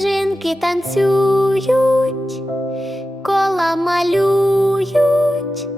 Сніжинки танцюють, кола малюють,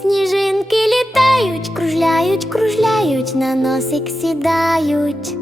сніжинки літають, кружляють, кружляють, на носик сідають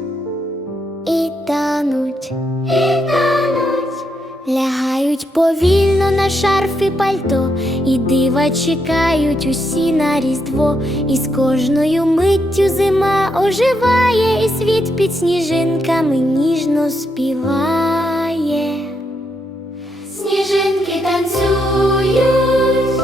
і тануть, і тануть, лягають повільно на шарф і пальто, і дива чекають усі на різдво, і з кожною миттю зима оживає, і світ під сніжинками ніжно співає. Сніжинки танцюють,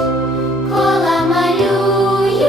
кола малюють,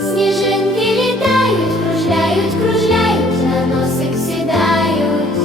сніжинки літають, кружляють, кружляють, на носик сідають.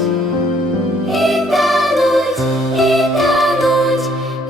І тануть, і тануть,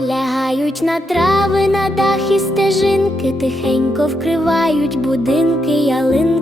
лягають на трави, на дах і стежинки, тихенько вкривають будинки, ялинки,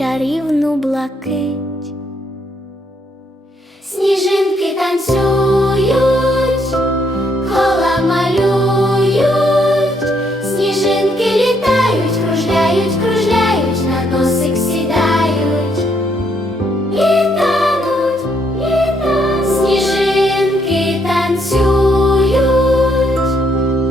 чарівну блакить.